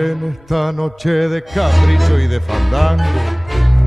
en esta noche de capricho y de fandango.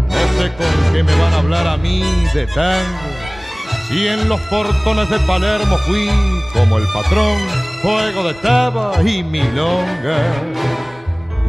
No sé con qué me van a hablar a mí de tango. Si en los portones de Palermo fui como el patrón, juego de taba y milonga.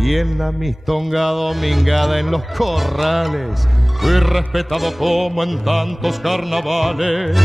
Y en la mistonga domingada en los corrales, fui respetado como en tantos carnavales.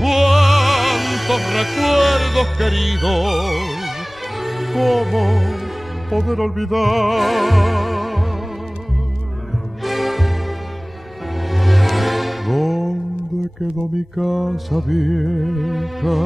Cuántos recuerdos queridos, cómo poder olvidar. ¿Dónde quedó mi casa vieja?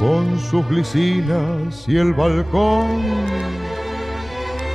Con sus glicinas y el balcón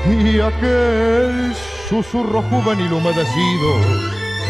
y aquel susurro juvenil humedecido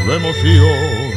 de emoción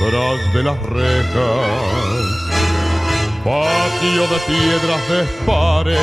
tras de las rejas. Patio de piedras desparejas,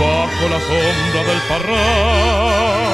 bajo la sombra del parral.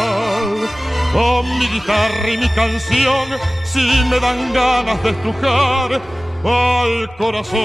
Con mi guitarra y mi canción, si me dan ganas de estrujar al corazón.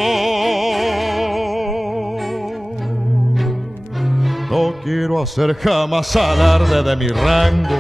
No quiero hacer jamás alarde de mi rango,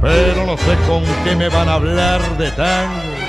pero no sé con qué me van a hablar de tango.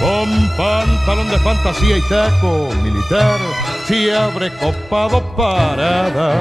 Con pantalón de fantasía y taco militar, si abre copado paradas.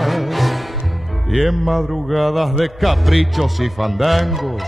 Y en madrugadas de caprichos y fandangos,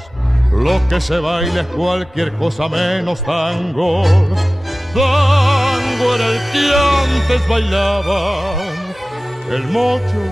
lo que se baila es cualquier cosa menos tango. Tango era el que antes bailaban, el mocho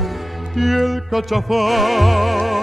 y el cachafán.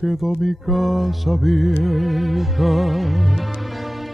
Quedó mi casa vieja?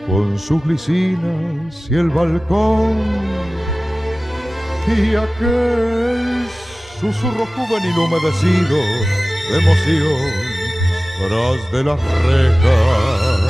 Con sus glicinas y el balcón y aquel susurro juvenil humedecido de emoción tras de las rejas.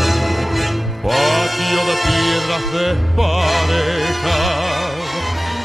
Patio de piedras desparejas,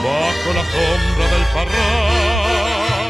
bajo la sombra del parral.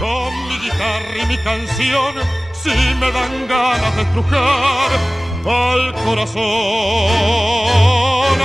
Con mi guitarra y mi canción, si me dan ganas de estrujar al corazón.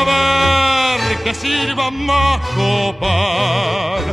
A ver que sirva más copas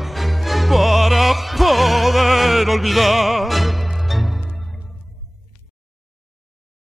para poder olvidar